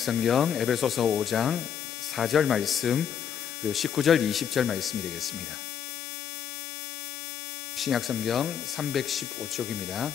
성경 에베소서 5장 4절 말씀 그리고 19절 20절 말씀이 되겠습니다. 신약 성경 315쪽입니다.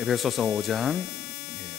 에베소서 5장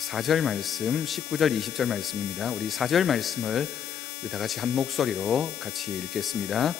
4절 말씀, 19절, 20절 말씀입니다. 우리 4절 말씀을 우리 다 같이 한 목소리로 같이 읽겠습니다.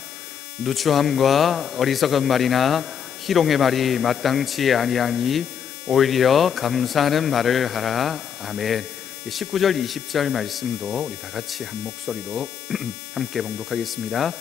누추함과 어리석은 말이나 희롱의 말이 마땅치 아니하니 오히려 감사하는 말을 하라. 아멘. 19절, 20절 말씀도 우리 다 같이 한 목소리로 함께 봉독하겠습니다.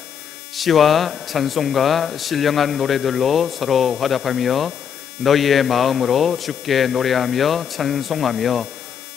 시와 찬송과 신령한 노래들로 서로 화답하며 너희의 마음으로 주께 노래하며 찬송하며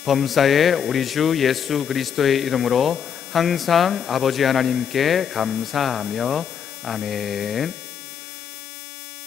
범사에 우리 주 예수 그리스도의 이름으로 항상 아버지 하나님께 감사하며 아멘.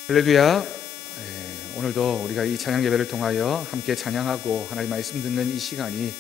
할렐루야. 예, 오늘도 우리가 이 찬양 예배를 통하여 함께 찬양하고 하나님 말씀 듣는 이 시간이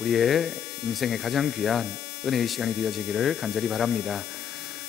우리의 인생의 가장 귀한 은혜의 시간이 되어지기를 간절히 바랍니다.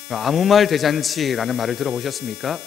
아무 말 대잔치라는 말을 들어보셨습니까?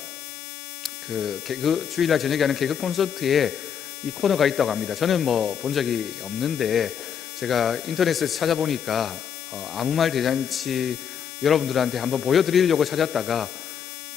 그 개그 주일날 저녁에 하는 개그 콘서트에 이 코너가 있다고 합니다. 저는 뭐 본 적이 없는데 제가 인터넷에서 찾아보니까 어, 아무 말 대잔치 여러분들한테 한번 보여드리려고 찾았다가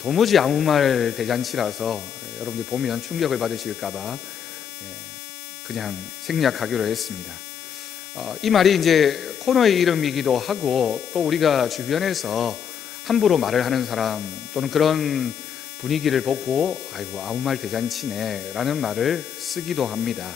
도무지 아무 말 대잔치라서 여러분들 보면 충격을 받으실까봐 그냥 생략하기로 했습니다. 어, 이 말이 이제 코너의 이름이기도 하고 또 우리가 주변에서 함부로 말을 하는 사람 또는 그런 분위기를 보고 아이고 아무 말 대잔치네 라는 말을 쓰기도 합니다.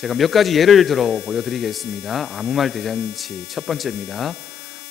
제가 몇 가지 예를 들어 보여드리겠습니다. 아무 말 대잔치 첫 번째입니다.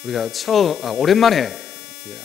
우리가 처음 아, 오랜만에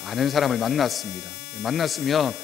아는 사람을 만났습니다. 만났으면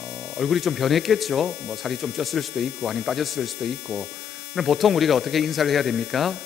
어, 얼굴이 좀 변했겠죠. 뭐 살이 좀 쪘을 수도 있고 아니면 빠졌을 수도 있고. 그럼 보통 우리가 어떻게 인사를 해야 됩니까?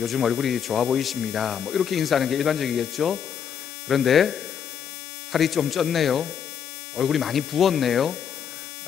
요즘 얼굴이 좋아 보이십니다. 뭐 이렇게 인사하는 게 일반적이겠죠. 그런데 살이 좀 쪘네요. 얼굴이 많이 부었네요.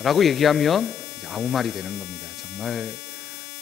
라고 얘기하면 아무 말이 되는 겁니다. 정말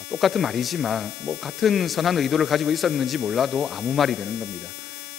똑같은 말이지만 뭐 같은 선한 의도를 가지고 있었는지 몰라도 아무 말이 되는 겁니다.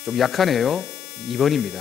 좀 약하네요. 2번입니다.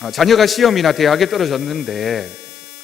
아, 자녀가 시험이나 대학에 떨어졌는데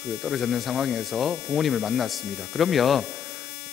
그 떨어졌는 상황에서 부모님을 만났습니다. 그러면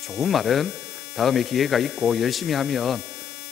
좋은 말은 다음에 기회가 있고 열심히 하면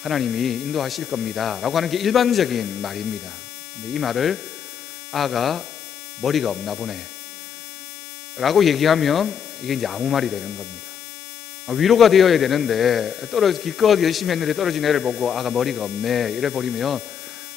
하나님이 인도하실 겁니다. 라고 하는 게 일반적인 말입니다. 이 말을 아가 머리가 없나 보네. 라고 얘기하면 이게 이제 아무 말이 되는 겁니다. 아, 위로가 되어야 되는데 떨어 기껏 열심히 했는데 떨어진 애를 보고 아가 머리가 없네 이래 버리면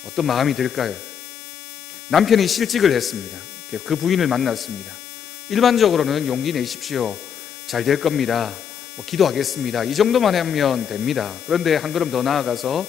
어떤 마음이 들까요? 남편이 실직을 했습니다. 그 부인을 만났습니다. 일반적으로는 용기 내십시오. 잘 될 겁니다. 뭐 기도하겠습니다. 이 정도만 하면 됩니다. 그런데 한 걸음 더 나아가서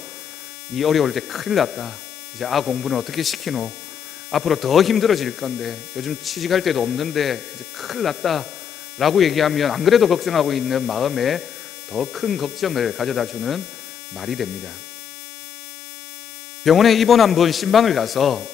이 어려울 때 큰일 났다. 이제 아 공부는 어떻게 시키노? 앞으로 더 힘들어질 건데 요즘 취직할 때도 없는데 이제 큰일 났다. 라고 얘기하면 안 그래도 걱정하고 있는 마음에 더 큰 걱정을 가져다 주는 말이 됩니다. 병원에 입원한 분 신방을 가서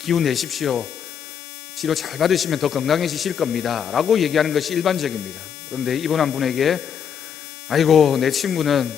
기운 내십시오. 치료 잘 받으시면 더 건강해지실 겁니다. 라고 얘기하는 것이 일반적입니다. 그런데 입원한 분에게 아이고, 내 친구는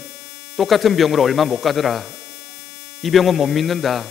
똑같은 병으로 얼마 못 가더라. 이 병원 못 믿는다.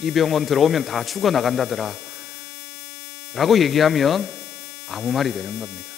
이 병원 들어오면 다 죽어 나간다더라. 라고 얘기하면 아무 말이 되는 겁니다.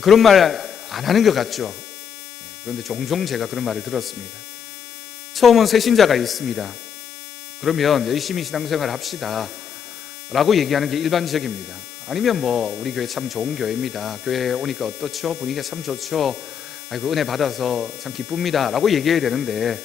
그런 말 안 하는 것 같죠? 그런데 종종 제가 그런 말을 들었습니다. 처음은 새신자가 있습니다. 그러면 열심히 신앙생활 합시다. 라고 얘기하는 게 일반적입니다. 아니면 뭐, 우리 교회 참 좋은 교회입니다. 교회 오니까 어떻죠? 분위기가 참 좋죠? 아이고, 은혜 받아서 참 기쁩니다. 라고 얘기해야 되는데,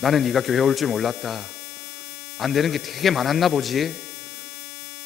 나는 네가 교회 올 줄 몰랐다. 안 되는 게 되게 많았나 보지?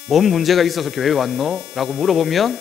뭔 문제가 있어서 교회 왔노? 라고 물어보면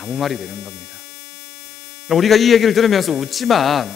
아무 말이 되는 겁니다. 우리가 이 얘기를 들으면서 웃지만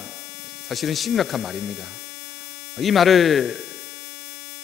사실은 심각한 말입니다. 이 말을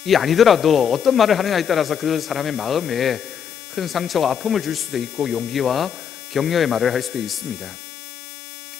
이 아니더라도 어떤 말을 하느냐에 따라서 그 사람의 마음에 큰 상처와 아픔을 줄 수도 있고 용기와 격려의 말을 할 수도 있습니다.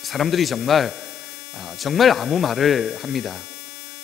사람들이 정말 아, 정말 아무 말을 합니다.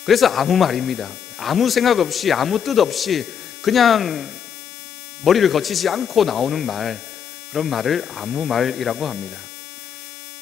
그래서 아무 말입니다. 아무 생각 없이 아무 뜻 없이 그냥 머리를 거치지 않고 나오는 말 그런 말을 아무 말이라고 합니다.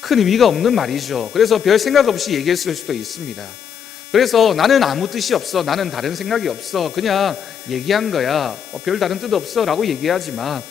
큰 의미가 없는 말이죠. 그래서 별 생각 없이 얘기했을 수도 있습니다. 그래서 나는 아무 뜻이 없어. 나는 다른 생각이 없어. 그냥 얘기한 거야. 어, 별 다른 뜻 없어. 라고 얘기하지만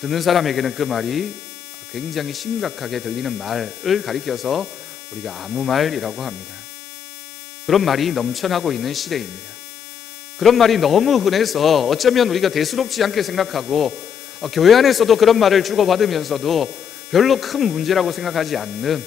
듣는 사람에게는 그 말이 굉장히 심각하게 들리는 말을 가리켜서 우리가 아무 말이라고 합니다. 그런 말이 넘쳐나고 있는 시대입니다. 그런 말이 너무 흔해서 어쩌면 우리가 대수롭지 않게 생각하고 어, 교회 안에서도 그런 말을 주고받으면서도 별로 큰 문제라고 생각하지 않는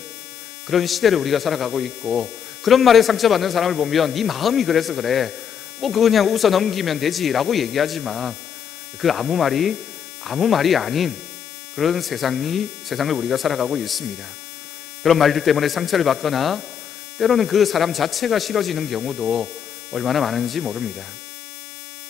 그런 시대를 우리가 살아가고 있고 그런 말에 상처받는 사람을 보면 네 마음이 그래서 그래 뭐 그냥 웃어 넘기면 되지라고 얘기하지만 그 아무 말이 아무 말이 아닌 그런 세상이 세상을 우리가 살아가고 있습니다. 그런 말들 때문에 상처를 받거나 때로는 그 사람 자체가 싫어지는 경우도 얼마나 많은지 모릅니다.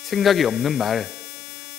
생각이 없는 말,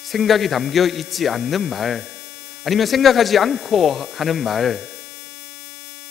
생각이 담겨 있지 않는 말, 아니면 생각하지 않고 하는 말,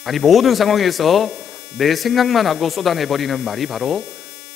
아니 모든 상황에서 내 생각만 하고 쏟아내버리는 말이 바로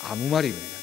아무 말입니다.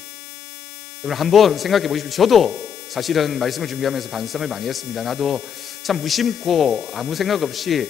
여러분 한번 생각해 보십시오. 저도 사실은 말씀을 준비하면서 반성을 많이 했습니다. 나도 참 무심코 아무 생각 없이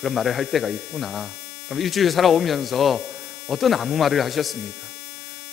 그런 말을 할 때가 있구나. 그럼 일주일 살아오면서 어떤 아무 말을 하셨습니까?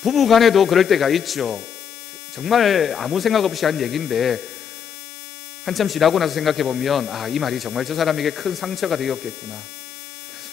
부부 간에도 그럴 때가 있죠. 정말 아무 생각 없이 한 얘기인데 한참 지나고 나서 생각해 보면 아, 이 말이 정말 저 사람에게 큰 상처가 되었겠구나.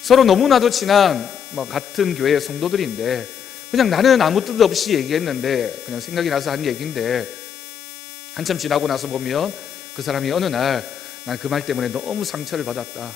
서로 너무나도 친한 뭐 같은 교회의 성도들인데 그냥 나는 아무 뜻 없이 얘기했는데 그냥 생각이 나서 한 얘기인데 한참 지나고 나서 보면 그 사람이 어느 날 난 그 말 때문에 너무 상처를 받았다.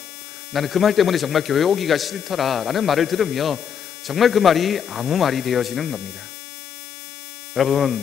나는 그 말 때문에 정말 교회 오기가 싫더라. 라는 말을 들으며 정말 그 말이 아무 말이 되어지는 겁니다. 여러분,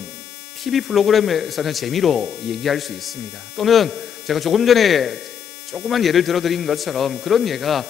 TV 프로그램에서는 재미로 얘기할 수 있습니다. 또는 제가 조금 전에 조그만 예를 들어 드린 것처럼 그런 예가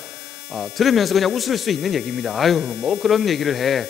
어, 들으면서 그냥 웃을 수 있는 얘기입니다. 아유, 뭐 그런 얘기를 해.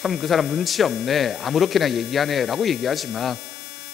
참 그 사람 눈치 없네. 아무렇게나 얘기하네. 라고 얘기하지만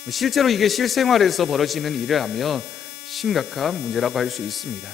실제로 이게 실생활에서 벌어지는 일을 하면 심각한 문제라고 할 수 있습니다.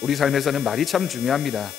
우리 삶에서는 말이 참 중요합니다.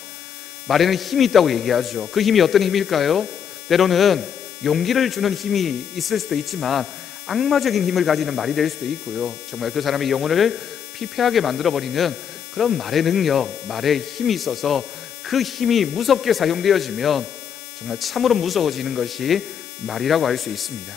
말에는 힘이 있다고 얘기하죠. 그 힘이 어떤 힘일까요? 때로는 용기를 주는 힘이 있을 수도 있지만 악마적인 힘을 가지는 말이 될 수도 있고요. 정말 그 사람의 영혼을 피폐하게 만들어버리는 그런 말의 능력, 말의 힘이 있어서 그 힘이 무섭게 사용되어지면 정말 참으로 무서워지는 것이 말이라고 할 수 있습니다.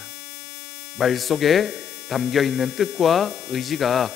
말 속에 담겨 있는 뜻과 의지가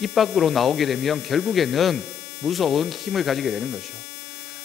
입 밖으로 나오게 되면 결국에는 무서운 힘을 가지게 되는 거죠.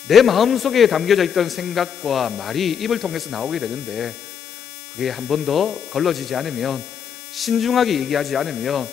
내 마음 속에 담겨져 있던 생각과 말이 입을 통해서 나오게 되는데 그게 한 번 더 걸러지지 않으면 신중하게 얘기하지 않으면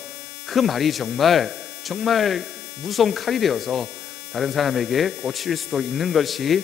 그 말이 정말 정말 무서운 칼이 되어서 다른 사람에게 꽂힐 수도 있는 것이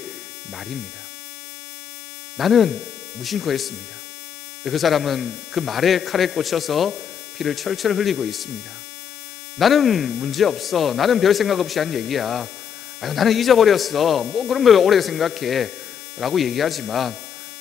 말입니다. 나는 무심코 했습니다. 그 사람은 그 말에 칼에 꽂혀서 피를 철철 흘리고 있습니다. 나는 문제 없어. 나는 별 생각 없이 한 얘기야. 아유, 나는 잊어버렸어. 뭐 그런 걸 오래 생각해. 라고 얘기하지만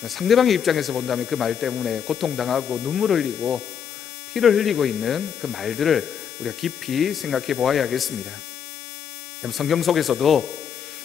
상대방의 입장에서 본다면 그 말 때문에 고통당하고 눈물 흘리고 피를 흘리고 있는 그 말들을 우리가 깊이 생각해 보아야겠습니다. 성경 속에서도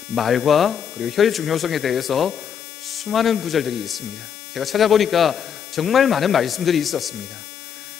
말과 그리고 혀의 중요성에 대해서 수많은 구절들이 있습니다. 제가 찾아보니까 정말 많은 말씀들이 있었습니다.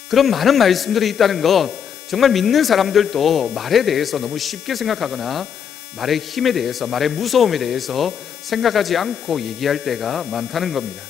그런 많은 말씀들이 있다는 건 정말 믿는 사람들도 말에 대해서 너무 쉽게 생각하거나 말의 힘에 대해서, 말의 무서움에 대해서 생각하지 않고 얘기할 때가 많다는 겁니다.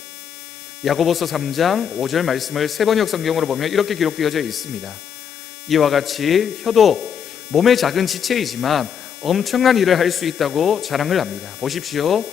야고보서 3장 5절 말씀을 세번역 성경으로 보면 이렇게 기록되어져 있습니다. 이와 같이 혀도 몸의 작은 지체이지만 엄청난 일을 할 수 있다고 자랑을 합니다. 보십시오.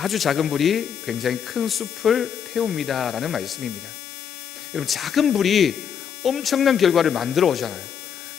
아주 작은 불이 굉장히 큰 숲을 태웁니다. 라는 말씀입니다. 여러분, 작은 불이 엄청난 결과를 만들어 오잖아요.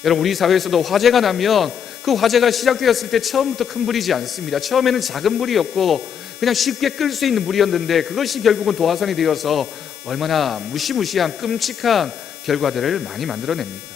여러분, 우리 사회에서도 화재가 나면 그 화재가 시작되었을 때 처음부터 큰 불이지 않습니다. 처음에는 작은 불이었고 그냥 쉽게 끌 수 있는 불이었는데 그것이 결국은 도화선이 되어서 얼마나 무시무시한 끔찍한 결과들을 많이 만들어냅니까?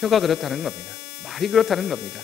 혀가 그렇다는 겁니다. 말이 그렇다는 겁니다.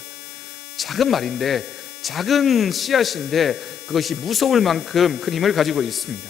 작은 말인데 작은 씨앗인데 그것이 무서울 만큼 큰 힘을 가지고 있습니다.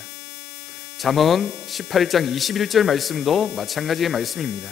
잠언 18장 21절 말씀도 마찬가지의 말씀입니다.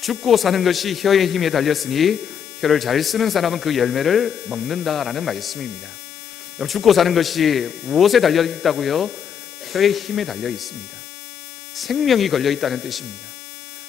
죽고 사는 것이 혀의 힘에 달렸으니 혀를 잘 쓰는 사람은 그 열매를 먹는다라는 말씀입니다. 죽고 사는 것이 무엇에 달려 있다고요? 혀의 힘에 달려 있습니다. 생명이 걸려 있다는 뜻입니다.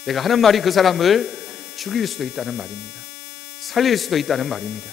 내가 하는 말이 그 사람을 죽일 수도 있다는 말입니다. 살릴 수도 있다는 말입니다.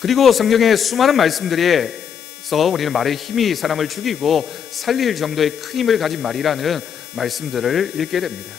그리고 성경의 수많은 말씀들에서 우리는 말의 힘이 사람을 죽이고 살릴 정도의 큰 힘을 가진 말이라는 말씀들을 읽게 됩니다.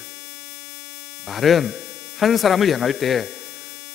말은 한 사람을 향할 때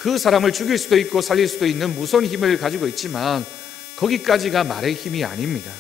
그 사람을 죽일 수도 있고 살릴 수도 있는 무서운 힘을 가지고 있지만 거기까지가 말의 힘이 아닙니다.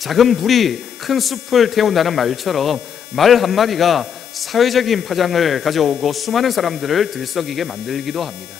작은 불이 큰 숲을 태운다는 말처럼 말 한마디가 사회적인 파장을 가져오고 수많은 사람들을 들썩이게 만들기도 합니다.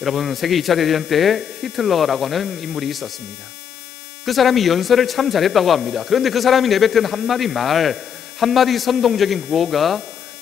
여러분, 세계 2차 대전 때 히틀러라고 하는 인물이 있었습니다. 그 사람이 연설을 참 잘했다고 합니다. 그런데 그 사람이 내뱉은 한마디 말, 한마디 선동적인 구호가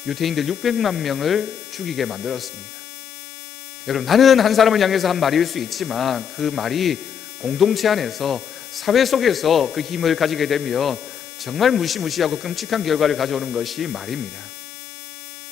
유태인들 600만 명을 죽이게 만들었습니다. 여러분, 나는 한 사람을 향해서 한 말일 수 있지만 그 말이 공동체 안에서 사회 속에서 그 힘을 가지게 되면 정말 무시무시하고 끔찍한 결과를 가져오는 것이 말입니다.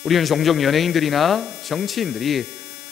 우리는 종종 연예인들이나 정치인들이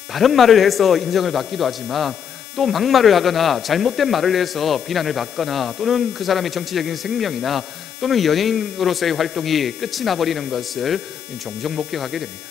바른 말을 해서 인정을 받기도 하지만 또 막말을 하거나 잘못된 말을 해서 비난을 받거나 또는 그 사람의 정치적인 생명이나 또는 연예인으로서의 활동이 끝이 나버리는 것을 종종 목격하게 됩니다.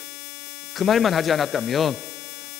그 말만 하지 않았다면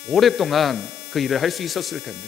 오랫동안 그 일을 할 수 있었을 텐데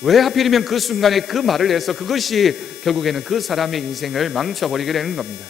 왜 하필이면 그 순간에 그 말을 해서 그것이 결국에는 그 사람의 인생을 망쳐버리게 되는 겁니다.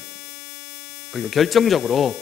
그리고 결정적으로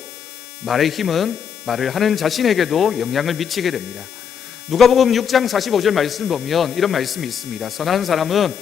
말의 힘은 말을 하는 자신에게도 영향을 미치게 됩니다. 누가복음 6장 45절 말씀 보면 이런 말씀이 있습니다. 선한 사람은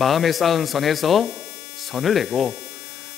마음에 쌓은 선에서 선을 내고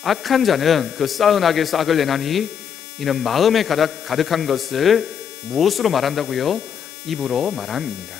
악한 자는 그 쌓은 악에서 악을 내나니 이는 마음에 가득, 가득한 것을 무엇으로 말한다고요? 입으로 말합니다.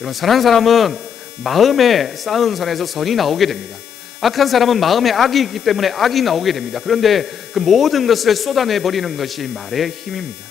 여러분 선한 사람은 마음에 쌓은 선에서 선이 나오게 됩니다. 악한 사람은 마음에 악이 있기 때문에 악이 나오게 됩니다. 그런데 그 모든 것을 쏟아내 버리는 것이 말의 힘입니다.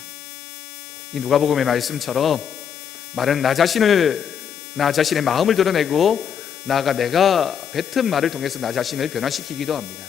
이 누가복음의 말씀처럼 말은 나 자신을 나 자신의 마음을 드러내고 나아가 내가 뱉은 말을 통해서 나 자신을 변화시키기도 합니다.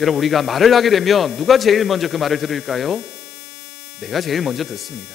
여러분 우리가 말을 하게 되면 누가 제일 먼저 그 말을 들을까요? 내가 제일 먼저 듣습니다.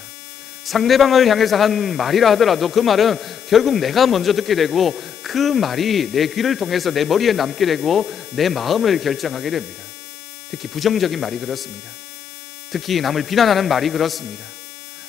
상대방을 향해서 한 말이라 하더라도 그 말은 결국 내가 먼저 듣게 되고 그 말이 내 귀를 통해서 내 머리에 남게 되고 내 마음을 결정하게 됩니다. 특히 부정적인 말이 그렇습니다. 특히 남을 비난하는 말이 그렇습니다.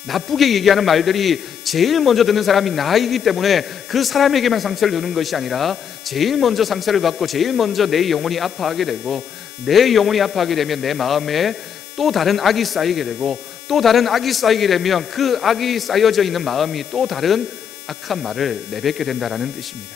나쁘게 얘기하는 말들이 제일 먼저 듣는 사람이 나이기 때문에 그 사람에게만 상처를 주는 것이 아니라 제일 먼저 상처를 받고 제일 먼저 내 영혼이 아파하게 되고 내 영혼이 아파하게 되면 내 마음에 또 다른 악이 쌓이게 되고 또 다른 악이 쌓이게 되면 그 악이 쌓여져 있는 마음이 또 다른 악한 말을 내뱉게 된다라는 뜻입니다.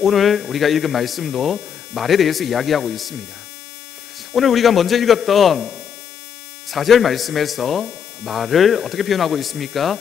오늘 우리가 읽은 말씀도 말에 대해서 이야기하고 있습니다. 오늘 우리가 먼저 읽었던 4절 말씀에서 말을 어떻게 표현하고 있습니까?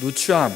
누추함,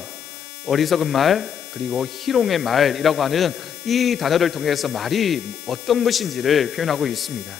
어리석은 말, 그리고 희롱의 말이라고 하는 이 단어를 통해서 말이 어떤 것인지를 표현하고 있습니다.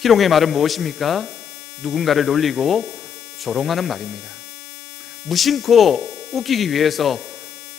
희롱의 말은 무엇입니까? 누군가를 놀리고 조롱하는 말입니다. 무심코 웃기기 위해서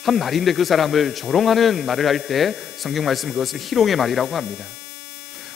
한 말인데 그 사람을 조롱하는 말을 할 때 성경 말씀 그것을 희롱의 말이라고 합니다.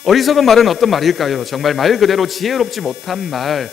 어리석은 말은 어떤 말일까요? 정말 말 그대로 지혜롭지 못한 말,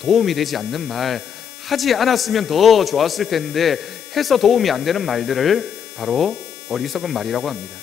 도움이 되지 않는 말, 하지 않았으면 더 좋았을 텐데 해서 도움이 안 되는 말들을 바로 어리석은 말이라고 합니다.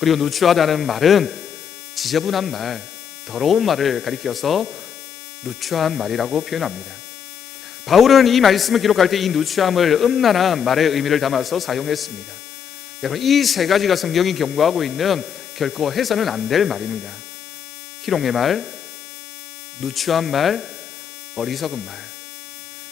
그리고 누추하다는 말은 지저분한 말, 더러운 말을 가리켜서 누추한 말이라고 표현합니다. 바울은 이 말씀을 기록할 때 이 누추함을 음란한 말의 의미를 담아서 사용했습니다. 여러분, 이 세 가지가 성경이 경고하고 있는 결코 해서는 안 될 말입니다. 희롱의 말, 누추한 말, 어리석은 말.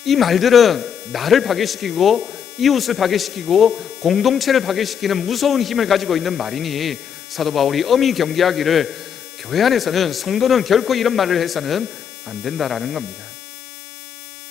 이 말들은 나를 파괴시키고 이웃을 파괴시키고 공동체를 파괴시키는 무서운 힘을 가지고 있는 말이니 사도 바울이 엄히 경계하기를 교회 안에서는 성도는 결코 이런 말을 해서는 안 된다라는 겁니다.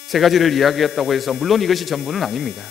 세 가지를 이야기했다고 해서 물론 이것이 전부는 아닙니다.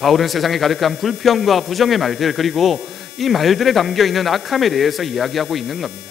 바울은 세상에 가득한 불평과 부정의 말들 그리고 이 말들에 담겨 있는 악함에 대해서 이야기하고 있는 겁니다.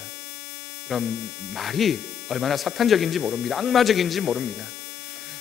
그럼 말이 얼마나 사탄적인지 모릅니다. 악마적인지 모릅니다.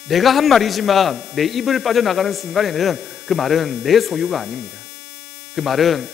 내가 한 말이지만 내 입을 빠져나가는 순간에는 그 말은 내 소유가 아닙니다. 그 말은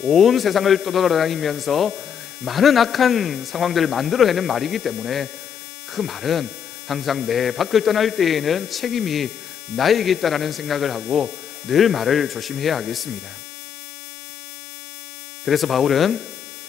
온 세상을 떠돌아다니면서 많은 악한 상황들을 만들어내는 말이기 때문에 그 말은 항상 내 밖을 떠날 때에는 책임이 나에게 있다라는 생각을 하고 늘 말을 조심해야 하겠습니다. 그래서 바울은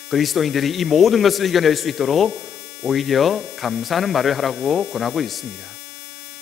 그리스도인들이 이 모든 것을 이겨낼 수 있도록 오히려 감사하는 말을 하라고 권하고 있습니다.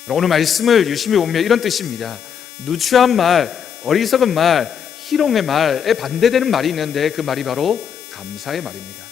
오늘 말씀을 유심히 보면 이런 뜻입니다. 누추한 말, 어리석은 말, 희롱의 말에 반대되는 말이 있는데 그 말이 바로 감사의 말입니다.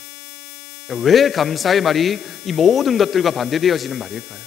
왜 감사의 말이 이 모든 것들과 반대되어지는 말일까요?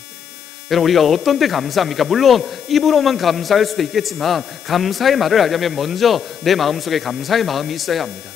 여러분 우리가 어떤 때 감사합니까? 물론 입으로만 감사할 수도 있겠지만 감사의 말을 하려면 먼저 내 마음속에 감사의 마음이 있어야 합니다.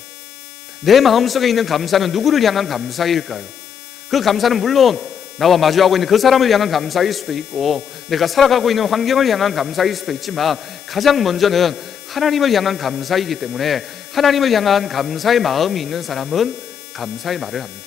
내 마음속에 있는 감사는 누구를 향한 감사일까요? 그 감사는 물론 나와 마주하고 있는 그 사람을 향한 감사일 수도 있고 내가 살아가고 있는 환경을 향한 감사일 수도 있지만 가장 먼저는 하나님을 향한 감사이기 때문에 하나님을 향한 감사의 마음이 있는 사람은 감사의 말을 합니다.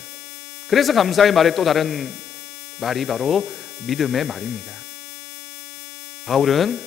그래서 감사의 말의 또 다른 말이 바로 믿음의 말입니다. 바울은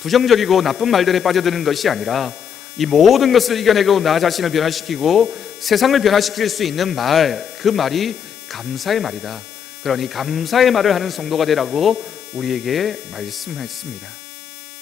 부정적이고 나쁜 말들에 빠져드는 것이 아니라 이 모든 것을 이겨내고 나 자신을 변화시키고 세상을 변화시킬 수 있는 말, 그 말이 감사의 말이다. 그러니 감사의 말을 하는 성도가 되라고 우리에게 말씀했습니다.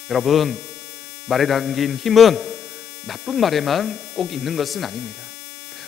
여러분, 말에 담긴 힘은 나쁜 말에만 꼭 있는 것은 아닙니다.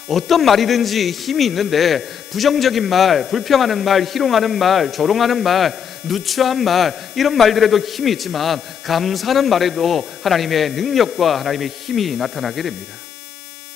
어떤 말이든지 힘이 있는데 부정적인 말, 불평하는 말, 희롱하는 말, 조롱하는 말, 누추한 말 이런 말들에도 힘이 있지만 감사하는 말에도 하나님의 능력과 하나님의 힘이 나타나게 됩니다.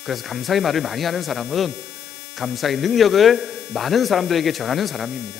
그래서 감사의 말을 많이 하는 사람은 감사의 능력을 많은 사람들에게 전하는 사람입니다.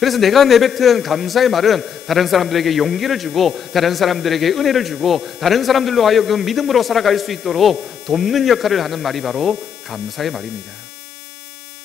그래서 내가 내뱉은 감사의 말은 다른 사람들에게 용기를 주고 다른 사람들에게 은혜를 주고 다른 사람들로 하여금 믿음으로 살아갈 수 있도록 돕는 역할을 하는 말이 바로 감사의 말입니다.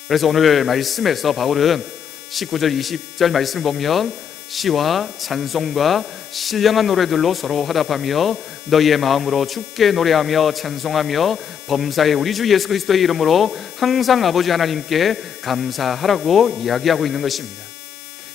그래서 오늘 말씀에서 바울은 19절 20절 말씀을 보면 시와 찬송과 신령한 노래들로 서로 화답하며 너희의 마음으로 주께 노래하며 찬송하며 범사의 우리 주 예수 그리스도의 이름으로 항상 아버지 하나님께 감사하라고 이야기하고 있는 것입니다.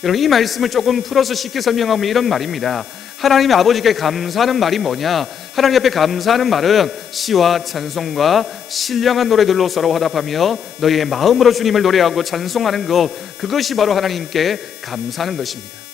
여러분 이 말씀을 조금 풀어서 쉽게 설명하면 이런 말입니다. 하나님의 아버지께 감사하는 말이 뭐냐? 하나님 앞에 감사하는 말은 시와 찬송과 신령한 노래들로 서로 화답하며 너희의 마음으로 주님을 노래하고 찬송하는 것 그것이 바로 하나님께 감사하는 것입니다.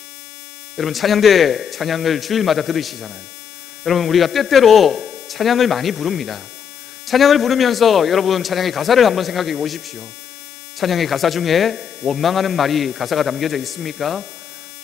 여러분 찬양대 찬양을 주일마다 들으시잖아요. 여러분 우리가 때때로 찬양을 많이 부릅니다. 찬양을 부르면서 여러분 찬양의 가사를 한번 생각해 보십시오. 찬양의 가사 중에 원망하는 말이 가사가 담겨져 있습니까?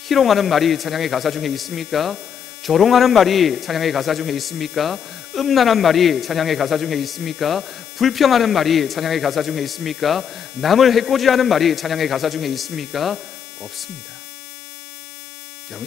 희롱하는 말이 찬양의 가사 중에 있습니까? 조롱하는 말이 찬양의 가사 중에 있습니까? 음란한 말이 찬양의 가사 중에 있습니까? 불평하는 말이 찬양의 가사 중에 있습니까? 남을 해코지하는 말이 찬양의 가사 중에 있습니까? 없습니다.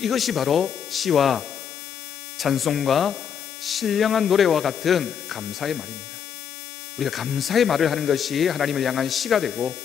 이것이 바로 시와 찬송과 신령한 노래와 같은 감사의 말입니다. 우리가 감사의 말을 하는 것이 하나님을 향한 시가 되고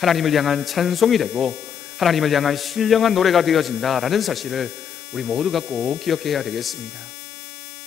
하나님을 향한 찬송이 되고 하나님을 향한 신령한 노래가 되어진다라는 사실을 우리 모두가 꼭 기억해야 되겠습니다.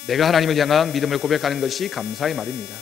내가 하나님을 향한 믿음을 고백하는 것이 감사의 말입니다.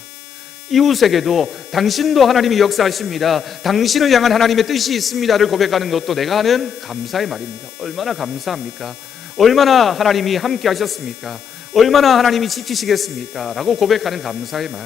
이웃에게도 당신도 하나님이 역사하십니다. 당신을 향한 하나님의 뜻이 있습니다를 고백하는 것도 내가 하는 감사의 말입니다. 얼마나 감사합니까? 얼마나 하나님이 함께 하셨습니까? 얼마나 하나님이 지키시겠습니까? 라고 고백하는 감사의 말.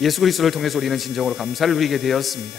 예수 그리스도를 통해서 우리는 진정으로 감사를 누리게 되었습니다.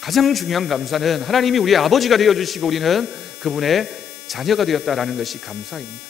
가장 중요한 감사는 하나님이 우리의 아버지가 되어 주시고 우리는 그분의 자녀가 되었다라는 것이 감사입니다.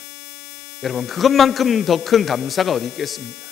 여러분 그것만큼 더 큰 감사가 어디 있겠습니까?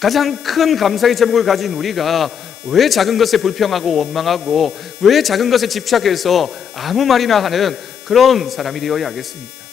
가장 큰 감사의 제목을 가진 우리가 왜 작은 것에 불평하고 원망하고 왜 작은 것에 집착해서 아무 말이나 하는 그런 사람이 되어야 하겠습니까?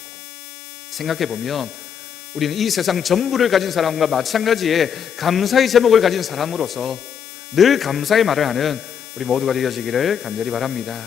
생각해 보면 우리는 이 세상 전부를 가진 사람과 마찬가지의 감사의 제목을 가진 사람으로서 늘 감사의 말을 하는 우리 모두가 되어지기를 간절히 바랍니다.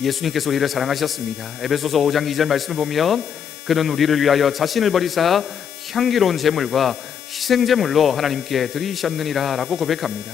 예수님께서 우리를 사랑하셨습니다. 에베소서 5장 2절 말씀을 보면 그는 우리를 위하여 자신을 버리사 향기로운 제물과 희생 제물로 하나님께 드리셨느니라 라고 고백합니다.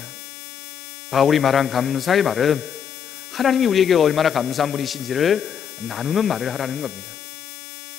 바울이 말한 감사의 말은 하나님이 우리에게 얼마나 감사한 분이신지를 나누는 말을 하라는 겁니다.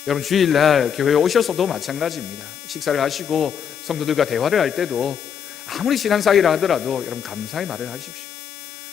여러분 주일날 교회에 오셔서도 마찬가지입니다. 식사를 하시고 성도들과 대화를 할 때도 아무리 친한 사이라 하더라도 여러분 감사의 말을 하십시오.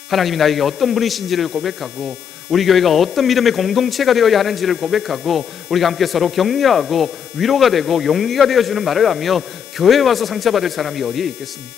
하나님이 나에게 어떤 분이신지를 고백하고 우리 교회가 어떤 믿음의 공동체가 되어야 하는지를 고백하고 우리가 함께 서로 격려하고 위로가 되고 용기가 되어주는 말을 하며 교회에 와서 상처받을 사람이 어디에 있겠습니까?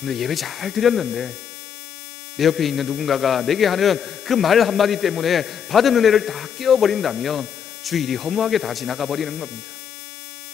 근데 예배 잘 드렸는데 내 옆에 있는 누군가가 내게 하는 그 말 한마디 때문에 받은 은혜를 다 깨어버린다면 주일이 허무하게 다 지나가 버리는 겁니다.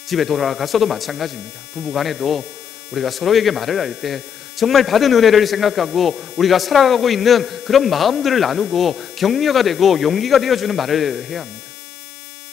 집에 돌아가서도 마찬가지입니다. 부부 간에도 우리가 서로에게 말을 할 때 정말 받은 은혜를 생각하고 우리가 살아가고 있는 그런 마음들을 나누고 격려가 되고 용기가 되어주는 말을 해야 합니다.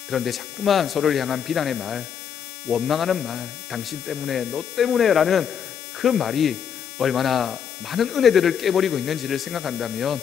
그런데 자꾸만 서로를 향한 비난의 말, 원망하는 말, 당신 때문에, 너 때문에 라는 그 말이 얼마나 많은 은혜들을 깨버리고 있는지를 생각한다면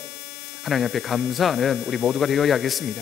하나님 앞에 감사하는 우리 모두가 되어야겠습니다.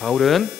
바울은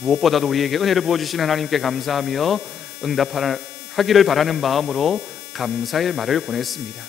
무엇보다도 우리에게 은혜를 부어주시는 하나님께 감사하며 응답하기를 바라는 마음으로 감사의 말을 보냈습니다.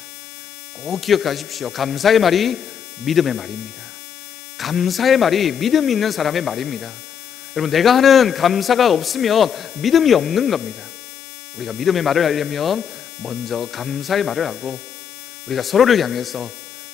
꼭 기억하십시오. 감사의 말이 믿음의 말입니다. 감사의 말이 믿음 있는 사람의 말입니다. 여러분, 내가 하는 감사가 없으면 믿음이 없는 겁니다. 우리가 믿음의 말을 하려면 먼저 감사의 말을 하고 우리가 서로를 향해서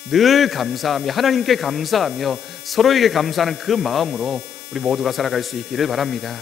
늘 감사하며 하나님께 감사하며 서로에게 감사하는 그 마음으로 우리 모두가 살아갈 수 있기를 바랍니다.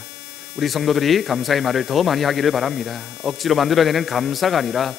우리 성도들이 감사의 말을 더 많이 하기를 바랍니다. 억지로 만들어내는 감사가 아니라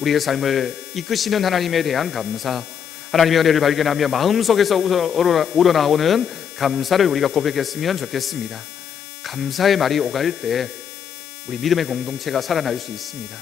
우리의 삶을 이끄시는 하나님에 대한 감사, 하나님의 은혜를 발견하며 마음속에서 우러나오는 감사를 우리가 고백했으면 좋겠습니다. 감사의 말이 오갈 때 우리 믿음의 공동체가 살아날 수 있습니다.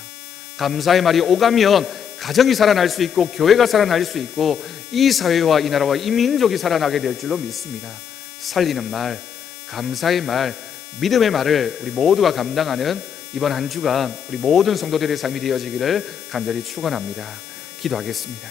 감사의 말이 오가면 가정이 살아날 수 있고 교회가 살아날 수 있고 이 사회와 이 나라와 이 민족이 살아나게 될 줄로 믿습니다. 살리는 말, 감사의 말, 믿음의 말을 우리 모두가 감당하는 이번 한 주간 우리 모든 성도들의 삶이 되어지기를 간절히 축원합니다. 기도하겠습니다.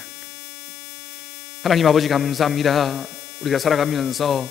하나님 아버지 감사합니다. 우리가 살아가면서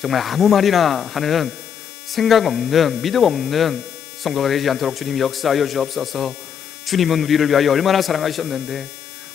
정말 아무 말이나 하는 생각 없는 믿음 없는 성도가 되지 않도록 주님 역사하여 주옵소서. 주님은 우리를 위하여 얼마나 사랑하셨는데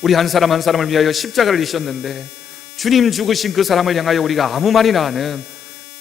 우리 한 사람 한 사람을 위하여 십자가를 지셨는데 주님 죽으신 그 사람을 향하여 우리가 아무 말이나 하는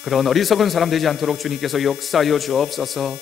그런 어리석은 사람 되지 않도록 주님께서 역사하여 주옵소서.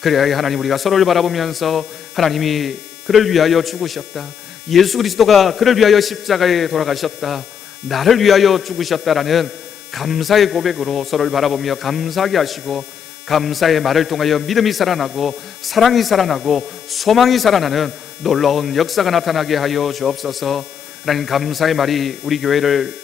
그래야 하나님 우리가 서로를 바라보면서 하나님이 그를 위하여 죽으셨다. 예수 그리스도가 그를 위하여 십자가에 돌아가셨다. 나를 위하여 죽으셨다라는 감사의 고백으로 서로를 바라보며 감사하게 하시고 감사의 말을 통하여 믿음이 살아나고 사랑이 살아나고 소망이 살아나는 놀라운 역사가 나타나게 하여 주옵소서. 하나님 감사의 말이 우리 교회를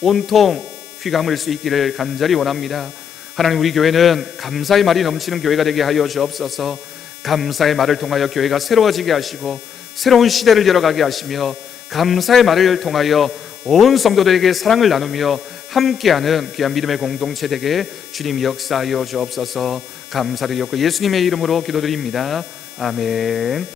온통 휘감을 수 있기를 간절히 원합니다. 하나님 우리 교회는 감사의 말이 넘치는 교회가 되게 하여 주옵소서. 감사의 말을 통하여 교회가 새로워지게 하시고 새로운 시대를 열어가게 하시며 감사의 말을 통하여 온 성도들에게 사랑을 나누며 함께하는 귀한 믿음의 공동체 되게 주님 역사하여 주옵소서 감사드리옵고 예수님의 이름으로 기도드립니다. 아멘.